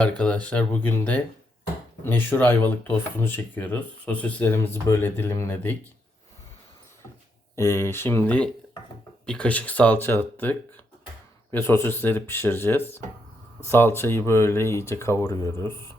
Arkadaşlar bugün de meşhur ayvalık tostunu çekiyoruz. Sosislerimizi böyle dilimledik. Ee, şimdi bir kaşık salça attık ve sosisleri pişireceğiz. Salçayı böyle iyice kavuruyoruz.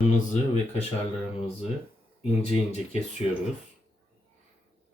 Mızı ve kaşarlarımızı ince ince kesiyoruz.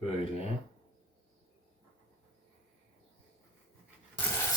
Böyle.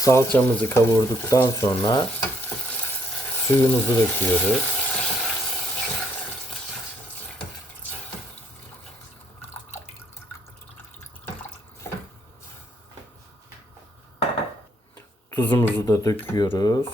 Salçamızı kavurduktan sonra suyumuzu döküyoruz. Tuzumuzu da döküyoruz.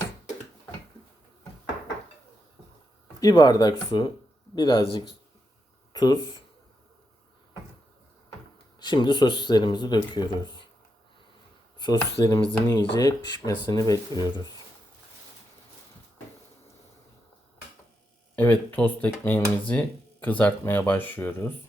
Bir bardak su, birazcık tuz. Şimdi sosislerimizi döküyoruz. Sosislerimizin iyice pişmesini bekliyoruz. Evet tost ekmeğimizi kızartmaya başlıyoruz.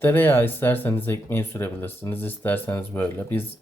Tereyağı isterseniz ekmeği sürebilirsiniz. isterseniz böyle. Biz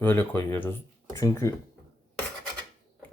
böyle koyuyoruz. Çünkü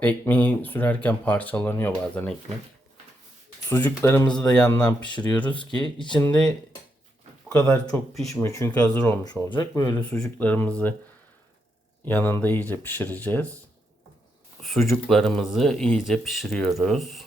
ekmeği sürerken parçalanıyor bazen ekmek. Sucuklarımızı da yandan pişiriyoruz ki içinde bu kadar çok pişmiyor çünkü hazır olmuş olacak. Böyle sucuklarımızı yanında iyice pişireceğiz. Sucuklarımızı iyice pişiriyoruz.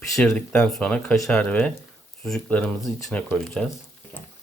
Pişirdikten sonra kaşar ve sucuklarımızı içine koyacağız.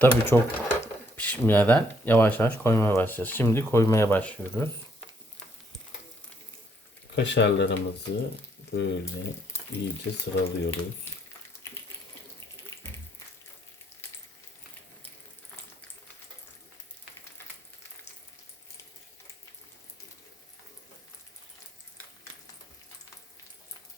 Tabii çok pişmeden yavaş yavaş koymaya başlayacağız. Şimdi koymaya başlıyoruz. Kaşarlarımızı böyle iyice sıralıyoruz.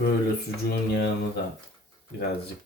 Böyle sucuğun yağını da birazcık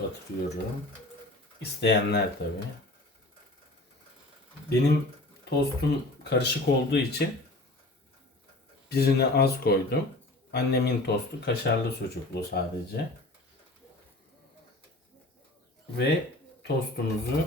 batırıyorum. İsteyenler tabi. Benim tostum karışık olduğu için birini az koydum. Annemin tostu kaşarlı sucuklu sadece. Ve tostumuzu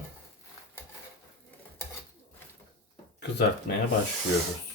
kızartmaya başlıyoruz.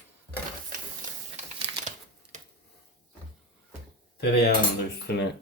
Tereyağını da üstüne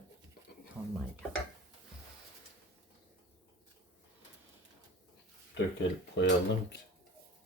dökelim koyalım.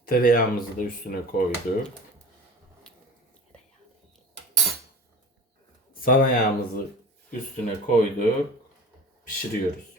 Tereyağımızı da üstüne koyduk. Sana yağımızı üstüne koyduk. Pişiriyoruz.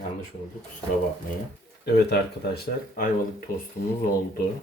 Yanlış oldu kusura bakmayın. Evet arkadaşlar ayvalık tostumuz oldu.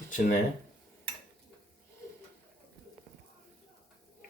İçine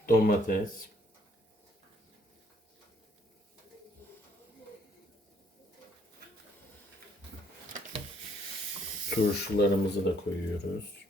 domates, turşularımızı da koyuyoruz.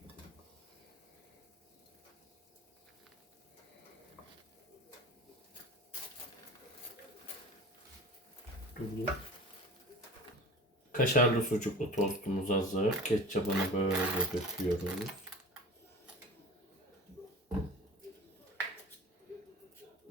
Kaşarlı sucuklu tostumuz hazır. Ketçabını böyle döküyoruz.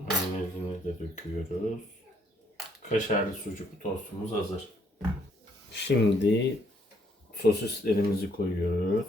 Mayonezini de döküyoruz. Kaşarlı sucuklu tostumuz hazır. Şimdi sosislerimizi koyuyoruz.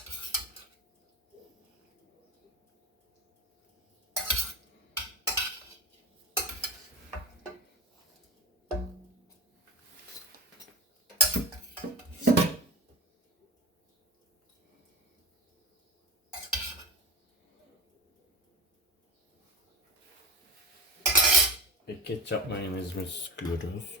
Ve ketçap mayonezimizi sıkıyoruz.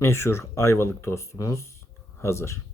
Meşhur ayvalık tostumuz hazır.